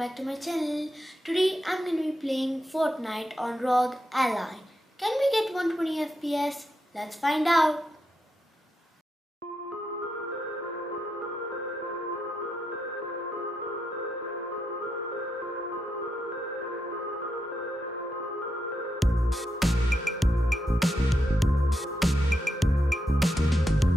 back to my channel. Today I'm going to be playing Fortnite on ROG Ally. Can we get 120 FPS? Let's find out.